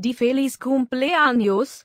Di feliz cumpleaños.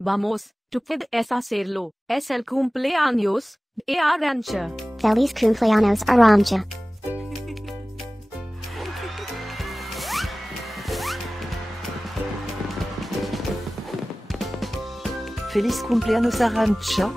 Vamos, tu puedes hacerlo. Es el cumpleaños de Arantxa. Feliz cumpleaños Arantxa. Feliz cumpleaños Arantxa.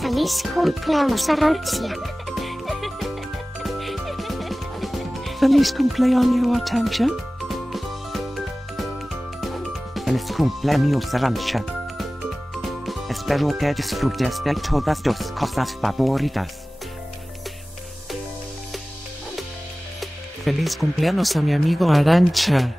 Feliz cumpleaños Arantxa. Feliz cumpleaños Arantxa. Feliz cumpleaños Arancha. Espero que disfrutes de todas tus cosas favoritas. Feliz cumpleaños a mi amigo Arancha.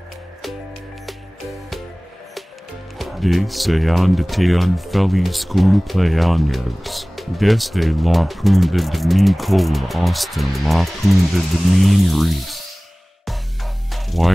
Deseándote feliz cumpleaños. Desde la punta de Nicola hasta la punta de Minris. Y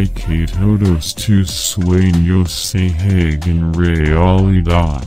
que todos tus sueños se hagan realidad.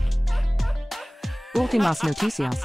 Últimas noticias.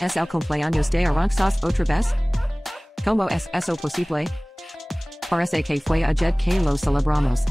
¿Es el cumpleaños de Arantxas otra vez? ¿Cómo es eso posible? Parece que fue ayer que lo celebramos.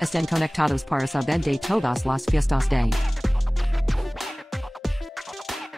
Estén conectados para saber de todas las fiestas de.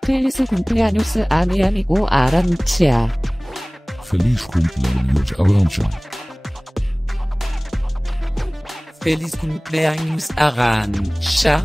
Feliz cumpleaños a mi amigo Arantxa. Feliz cumpleaños Arantxa. Feliz cumpleaños Arantxa.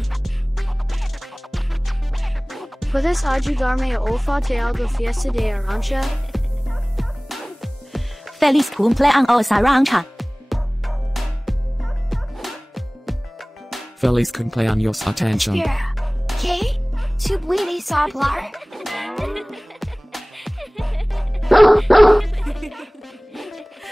¿Puedes ayudarme a olfatear algo fiesta de Arantxa? Feliz cumpleaños Arantxa. Feliz cumpleaños Arantxa. Yeah. ¿Qué? ¿Tú puedes hablar?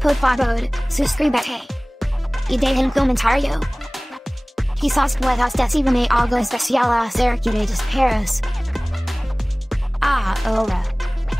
Por favor, suscríbete. Y deja un comentario. Quizás puedas decirme algo especial acerca de. Ah, ahora.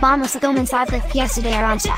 Vamos a comenzar la fiesta de Arantxa.